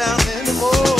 down anymore.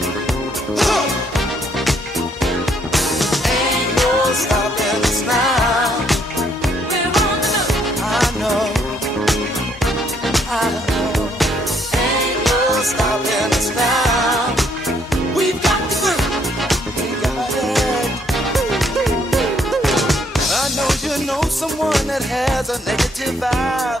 has a negative vibe.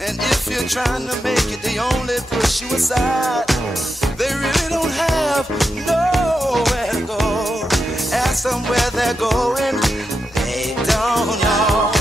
And if you're trying to make it, they only push you aside. They really don't have nowhere to go. Ask them where they're going, they don't know.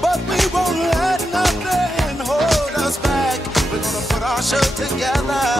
But we won't let nothing hold us back. We're gonna put our show together.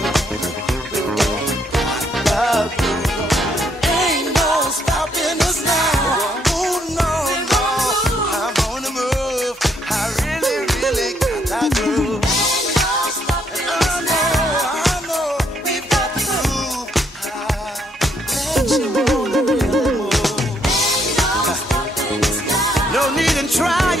no need in trying,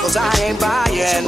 cause I ain't buying.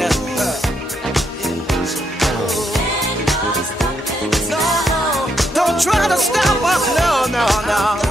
No, don't try to stop us, no, no, no.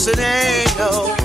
cross an.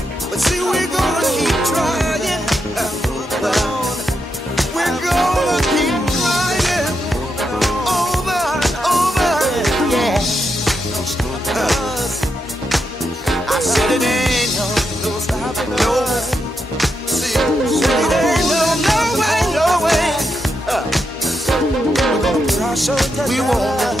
we won't.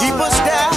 Keep us down.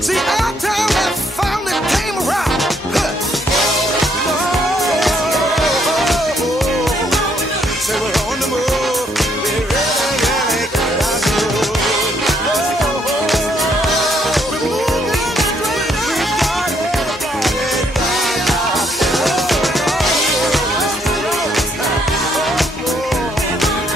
See, I tell.